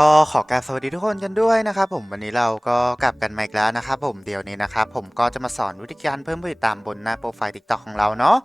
ก็ขอกราบสวัสดีทุกคนกันด้วยนะครับผมวันนี้เราก็กลับกันมาอีกแล้วนะครับผมเดี๋ยวนี้นะครับผมก็จะมาสอนวิธีการเพิ่มผู้ติดตามบนหน้าโปรไฟล์ TikTok ของเราเนาะ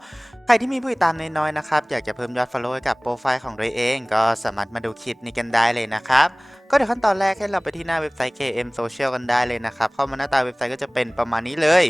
ใครที่มีผู้ติดตามน้อยๆนะครับอยากจะเพิ่มยอด follow กับโปรไฟล์ของตัวเอง ก็สามารถมาดูคลิปนี้กันได้เลยนะครับก็เดี๋ยวขั้นตอนแรกให้เราไปที่หน้าเว็บไซต์ KM Social กันได้เลยนะครับเข้ามาหน้าตาเว็บไซต์ก็จะเป็นประมาณนี้เลย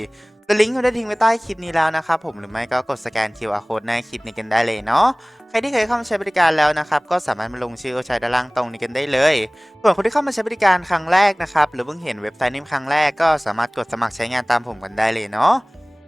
ลิงก์ผมได้ทิ้งไว้ใต้คลิปนี้แล้วนะครับผมหรือไม่ก็กดสแกน QR code ในคลิปนี้กันได้เลยเนาะใครที่เคยเข้ามาใช้บริการแล้วนะครับก็สามารถมาลงชื่อใช้ด้านล่างตรงนี้กันได้เลยส่วนคนที่เข้ามาใช้บริการครั้งแรกนะครับหรือเพิ่งเห็นเว็บไซต์นี้ครั้งแรกก็สามารถกดสมัครใช้งานตามผมกันได้เลยเนาะ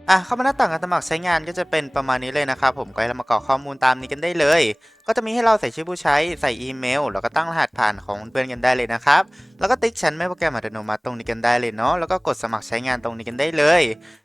อะเข้ามาหน้าต่างการสมัครใช้งานก็จะเป็นประมาณนี้เลยนะครับผมก็ให้เรามากรอกข้อมูลตามนี้กันได้เลย ก็จะมีให้เราใส่ชื่อผู้ใช้ใส่อีเมล แล้วก็ตั้งรหัสผ่านของเพื่อนกันได้เลยนะครับแล้วก็ติ๊กชั้นไม่โปรแกรมอัตโนมัติตรงนี้กันได้เลยเนาะแล้วก็กดสมัครใช้งานตรงนี้กันได้เลย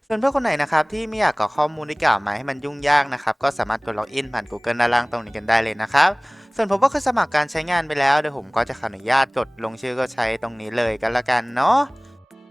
ส่วนเพื่อนคนไหนนะครับที่ไม่อยากกรอกข้อมูลที่กล่าวมาให้มันยุ่งยากนะครับก็สามารถกดล็อกอินผ่าน Google ด้านล่างตรงนี้กันได้เลยนะครับส่วนผมก็เคยสมัครการใช้งานไปแล้วเดี๋ยวผมก็จะขออนุญาตกดลงชื่อก็ใช้ตรงนี้เลยกันละกันเนาะ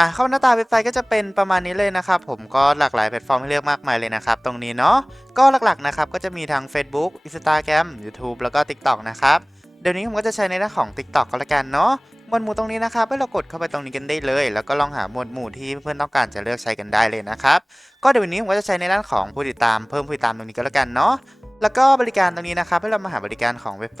อะเข้าหน้าตาเว็บไซต์ก็จะเป็นประมาณนี้เลยนะครับ ผมก็หลากหลายแพลตฟอร์มให้เลือกมากมายเลยนะครับ ตรงนี้เนาะก็หลักๆนะครับก็จะมีทั้ง Facebook Instagram YouTube แล้วก็ TikTok นะครับเดี๋ยวนี้ผมก็จะใช้ในหน้าของ TikTok ก็แล้วกันเนาะหมวดหมู่ตรงนี้นะครับให้เรากดเข้าไปตรงนี้กันได้เลย แล้วก็ลองหาหมวดหมู่ที่เพื่อนต้องการจะเลือกใช้กันได้เลยนะครับก็เดี๋ยวนนี้ผมก็จะใช้ในด้านของผู้ติดตามเพิ่มผู้ติดตามตรงนี้ก็แล้วกันเนาะ แล้วก็บริการตรงนี้นะครับให้เรามาหาบริการของเว็บไซ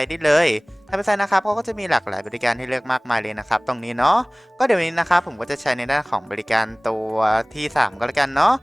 ต์ได้เลยทางเว็บไซต์นะครับเขาก็จะมีหลากหลายบริการให้เลือกมากมายเลยนะครับ ตรงนี้เนาะก็เดี๋ยวนนี้นะครับผมก็จะใช้ในด้านของบริการตัวที่ 3 ก็แล้วกันเนาะ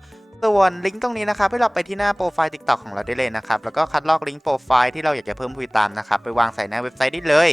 ส่วนลิงก์ตรงนี้นะครับให้เราไปที่หน้าโปรไฟล์ TikTok ของเราได้เลยนะครับแล้วก็คัดลอกลิงก์โปรไฟล์ที่เราอยากจะเพิ่มผู้ติดตามนะครับไปวางใส่ในเว็บไซต์ได้เลย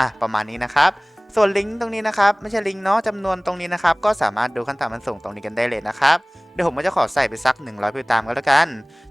อะประมาณนี้นะครับ ส่วนลิงก์ตรงนี้นะครับไม่ใช่ลิงก์เนาะจำนวนตรงนี้นะครับก็สามารถดูขั้นตอนมันส่งตรงนี้กันได้เลยนะครับเดี๋ยวผมก็จะขอใส่ไปสัก 100ผู้ติดตามก็แล้วกัน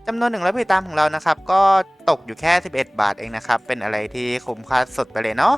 จำนวน 100ผู้ติดตามของเรานะครับก็ตกอยู่แค่ 11 บาทเองนะครับเป็นอะไรที่คุ้มค่าสุดไปเลยเนาะ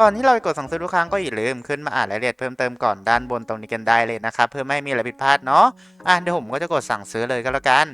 ก่อนที่เราจะกดสั่งซื้อทุกครั้งก็อย่าลืมขึ้นมาอ่านรายละเอียดเพิ่มเติมก่อนด้านบนตรงนี้กันได้เลยนะครับเพื่อไม่ให้มีอะไรผิดพลาดเนาะอะเดี๋ยวผมก็จะกดสั่งซื้อเลยก็แล้วกัน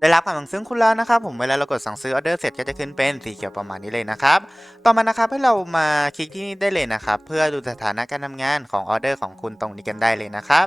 ได้รับคำสั่งซื้อคุณแล้วนะครับผมเวลาเรากดสั่งซื้อออเดอร์เสร็จก็จะขึ้นเป็นสีเขียวประมาณนี้เลยนะครับต่อมานะครับให้เรามาคลิกที่นี่ได้เลยนะครับเพื่อดูสถานะการทำงานของออเดอร์ของคุณตรงนี้กันได้เลยนะครับ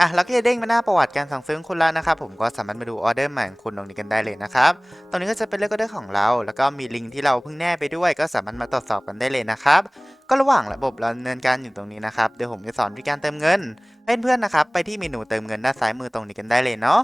อะแล้วก็จะเด้งมาหน้าประวัติการสั่งซื้อคุณแล้วนะครับผมก็สามารถมาดูออเดอร์ใหม่ของคุณตรงนี้กันได้เลยนะครับตรงนี้ก็จะเป็นเลือกออเดอร์ของเรา แล้วก็มีลิงก์ที่เราเพิ่งแนบไปด้วย ก็สามารถมาตรวจสอบกันได้เลยนะครับก็ระหว่างระบบเราดำเนินการอยู่ตรงนี้นะครับเดี๋ยวผมจะสอนวิธีการเติมเงินให้เพื่อนๆนะครับไปที่เมนูเติมเงินด้านซ้ายมือตรงนี้กันได้เลยเนาะ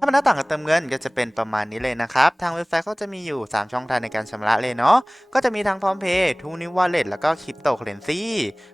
ถ้ามันหน้าต่างการเติมเงินก็จะเป็นประมาณนี้เลยนะครับ ทางเว็บไซต์เขาจะมีอยู่ 3 ช่องทางในการชำระเลยเนาะ ก็จะมีทั้งพร้อมเพย์ทูนิววอลเล็ตแล้วก็คริปโตเคอเรนซี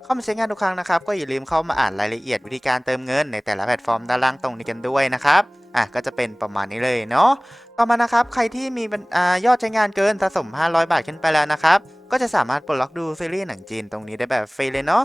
เข้ามาใช้งานทุกครั้งนะครับ ก็อย่าลืมเข้ามาอ่านรายละเอียดวิธีการเติมเงินในแต่ละแพลตฟอร์มด้านล่างตรงนี้กันด้วยนะครับอะก็จะเป็นประมาณนี้เลยเนาะ ต่อมานะครับ ใครที่มีอยอดใช้งานเกินสะสม 500 บาทขึ้นไปแล้วนะครับ ก็จะสามารถปลดล็อกดูซีรีส์หนังจีนตรงนี้ได้แบบฟรีเลยเนาะ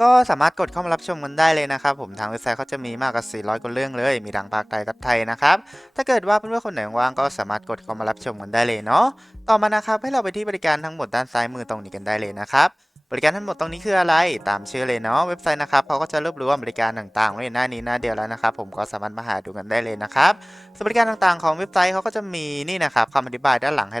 ก็สามารถกดเข้ามารับชมกันได้เลยนะครับ ผมทางเว็บไซต์เขาจะมีมากกว่า 400กว่าเรื่องเลย มีทั้งภาคไทยกับไทยนะครับ ถ้าเกิดว่าเพื่อนๆคนไหนว่างก็สามารถกดเข้ามารับชมกันได้เลยเนาะ ต่อมานะครับให้เราไปที่บริการทั้งหมดด้านซ้ายมือตรงนี้กันได้เลยนะครับบริการทั้งหมดตรงนี้คืออะไรตามชื่อเลยเนาะเว็บไซต์นะครับเขาก็จะรวบรวมบริการต่างๆไว้ในหน้านี้หน้าเดียวแล้วนะครับผมก็สามารถมาหาดูกันได้เลยนะครับส่วนบริการต่างๆของเว็บไซต์เขาก็จะมีนี่นะครับคำอธิบายด้านหลังให้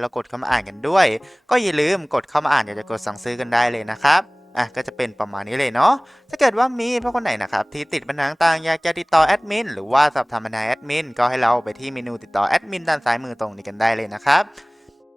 เรากดเข้ามาอ่านกันด้วย ก็อย่าลืมกดเข้ามาอ่านอยากจะกดสั่งซื้อกันได้เลยนะครับ อะก็จะเป็นประมาณนี้เลยเนาะ ถ้าเกิดว่ามีเพื่อนคนไหนนะครับที่ติดปัญหาต่างอยากจะติดต่อแอดมินหรือว่าสอบถามปัญหาแอดมินก็ให้เราไปที่เมนูติดต่อแอดมินด้านซ้ายมือตรงนี้กันได้เลยนะครับ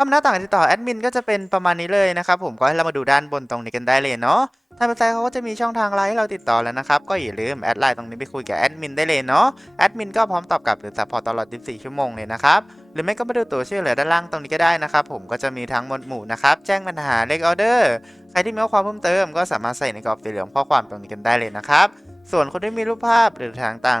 คำหน้าต่างติดต่อแอดมินก็จะเป็นประมาณนี้เลยนะครับผมก็ให้เรามาดูด้านบนตรงนี้กันได้เลยเนาะทางเว็บไซต์เขาก็จะมีช่องทางไลน์ให้เราติดต่อแล้วนะครับ ก็อย่าลืมแอดไลน์ตรงนี้ไปคุยกับแอดมินได้เลยเนาะแอดมินก็พร้อมตอบกลับหรือซัพพอร์ตตลอด 24 ชั่วโมงเลยนะครับ หรือไม่ก็มาดูตัวช่วยเหลือด้านล่างตรงนี้ก็ได้นะครับ ผมก็จะมีทั้งหมดหมู่นะครับ แจ้งปัญหาเลขออเดอร์ ใครที่มีข้อความเพิ่มเติมก็สามารถใส่ในกรอบสีเหลืองข้อความตรงนี้กันได้เลยนะครับ ส่วนคนที่มีรูปภาพหรือทางต่าง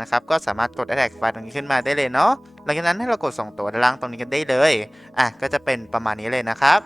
นะครับ ก็สามารถกดแท็กไฟล์ตรงนี้ขึ้นมาได้เลยเนาะหลังจากนั้นให้เรากดส่งตัวด้านล่างตรงนี้กันได้เลยอะก็จะเป็นประมาณนี้เลยนะครับ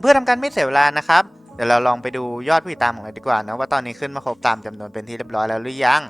เพื่อทำการไม่เสียเวลานะครับ เดี๋ยวเราลองไปดูยอดผู้ติดตามของเราดีกว่านะว่าตอนนี้ขึ้นมาครบตามจำนวนเป็นที่เรียบร้อยแล้วหรือยัง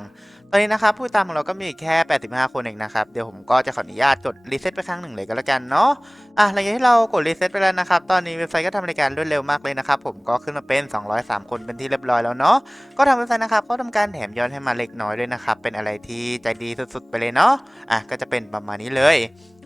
ตอนนี้นะครับผู้ติดตามของเราก็มีแค่ 85 คนเองนะครับ เดี๋ยวผมก็จะขออนุญาตกดรีเซ็ตไปครั้งหนึ่งเลยก็แล้วกันเนาะ อะหลังจากที่เรากดรีเซ็ตไปแล้วนะครับ ตอนนี้เว็บไซต์ก็ทำบริการรวดเร็วมากเลยนะครับ ผมก็ขึ้นมาเป็น 203 คนเป็นที่เรียบร้อยแล้วเนาะ ก็ทางเว็บไซต์นะครับก็ทำการแถมย้อนให้มาเล็กน้อยด้วยนะครับ เป็นอะไรที่ใจดีสุดๆ ไปเลยเนาะ อะก็จะเป็นประมาณนี้เลย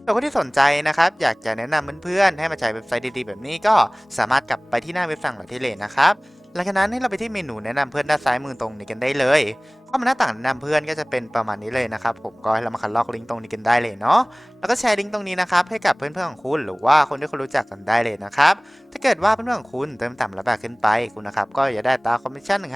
ส่คนที่สนใจนะครับ อยากจะแนะนำเพื่อนๆให้มาใช้เว็บไซต์ดีๆ แบบนี้ก็สามารถกลับไปที่หน้าเว็บสั่งเราที่เลยนะครับหลังจากนั้นให้เราไปที่เมนูแนะนำเพื่อนด้านซ้ายมือตรงนี้กันได้เลยเข้ามาหน้าต่างแนะนำเพื่อนก็จะเป็นประมาณนี้เลยนะครับ ผมก็ให้เรามาคัดลอกลิงก์ตรงนี้กันได้เลยเนาะแล้วก็แชร์ลิงก์ตรงนี้นะครับให้กับเพื่อนๆของคุณหรือว่าคนที่คุณรู้จักกันได้เลยนะครับถ้าเกิดว่าเพื่อนๆของคุณเติมต่ำระบาทขึ้นไปคุณนะครับก็จะได้ตาคอมมิชชั่นถึง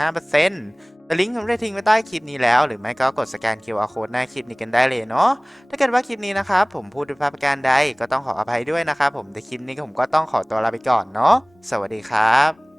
5%แต่ ลิงก์ผมได้ทิ้งไว้ใต้คลิปนี้แล้ว หรือไม่ก็กดสแกน QR code หน้าคลิปนี้กันได้เลยเนาะถ้าเกิดว่าคลิปนี้นะครับผมพูดด้วยภาพการใดก็ต้องขออภัยด้วยนะครับผมแต่คลิปนี้ผมก็ต้องขอตัวลาไปก่อนเนาะสวัสดีครับ